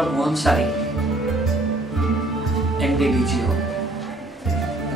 Dr. Mohan Sari, MD DGO,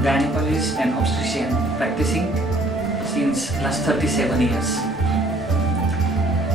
gynecologist and obstetrician practicing since last 37 years.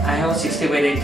I have 60 bedded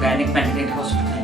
gynec maternity hospital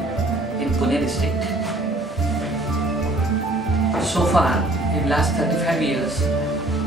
in Pune district. So far, in last 35 years,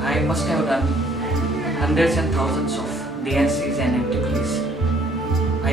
I must have done hundreds and thousands of D&Cs and MTPs,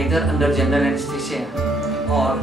either under general anesthesia or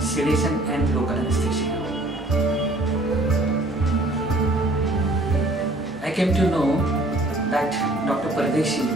sedation and local anesthesia. I came to know that Dr. Pardeshi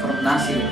from Nasik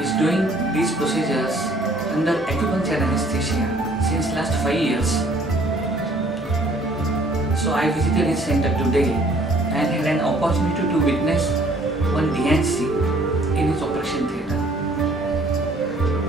is doing these procedures under acupuncture anesthesia since last five years. So I visited his center today and had an opportunity to witness one D&C in his operation theatre.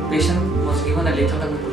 Patient was given a and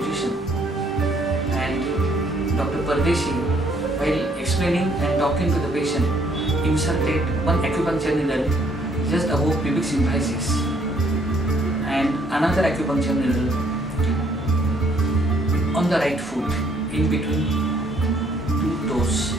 Dr. Pardeshi, while explaining and talking to the patient, inserted one acupuncture needle just above pubic symphysis and another acupuncture needle on the right foot in between two toes.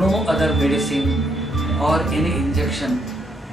No other medicine or any injection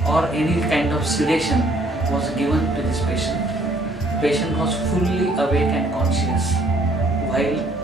or any kind of sedation was given to this patient. Patient was fully awake and conscious while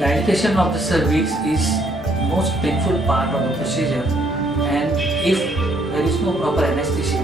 The dilatation of the cervix is most painful part of the procedure and if there is no proper anesthesia,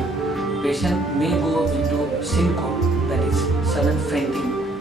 patient may go into syncope that is sudden fainting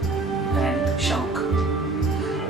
and shock.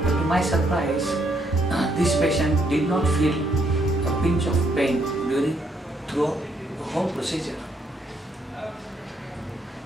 But to my surprise, this patient did not feel a pinch of pain during throughout the whole procedure.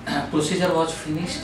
procedure was finished,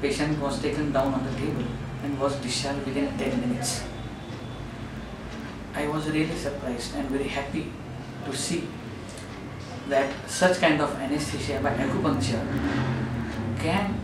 patient was taken down on the table and was discharged within 10 minutes. I was really surprised and very happy to see that such kind of anesthesia by acupuncture can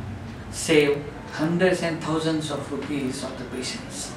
save hundreds and thousands of rupees of the patients.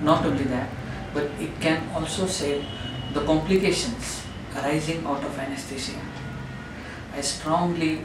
Not only that, but it can also save the complications arising out of anesthesia. I strongly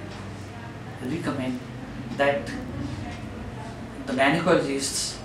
recommend that the gynecologists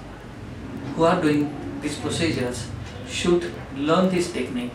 who are doing these procedures should learn this technique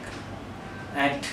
at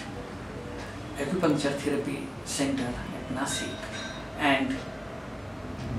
acupuncture therapy center at Nasik and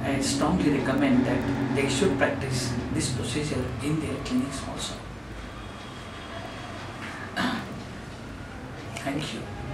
I strongly recommend that they should practice this procedure in their clinics also. Thank you.